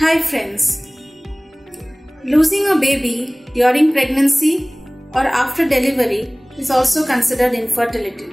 Hi friends. Losing a baby during pregnancy or after delivery is also considered infertility.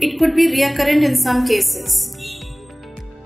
It could be recurrent in some cases.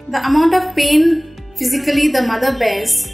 The amount of pain physically the mother bears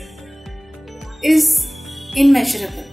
is immeasurable.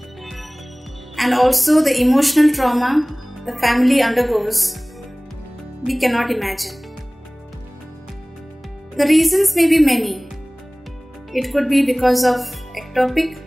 And also the emotional trauma the family undergoes, we cannot imagine. The reasons may be many. It could be because of ectopic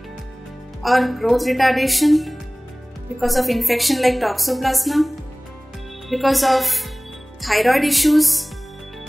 or growth retardation, because of infection like toxoplasma, because of thyroid issues,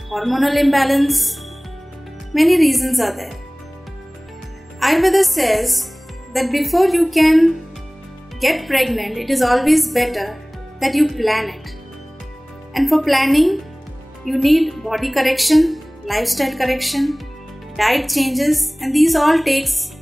hormonal imbalance. Many reasons are there. Ayurveda says that before you can get pregnant, it is always better that you plan it. And for planning, you need body correction, lifestyle correction, diet changes, and these all takes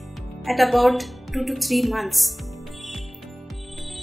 at about 2 to 3 months.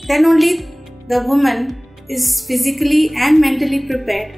Then only the woman is physically and mentally prepared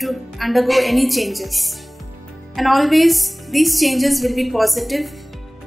to undergo any changes. And always these changes will be positive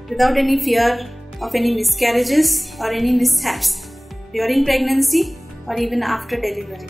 without any fear of any miscarriages or any mishaps during pregnancy or even after delivery.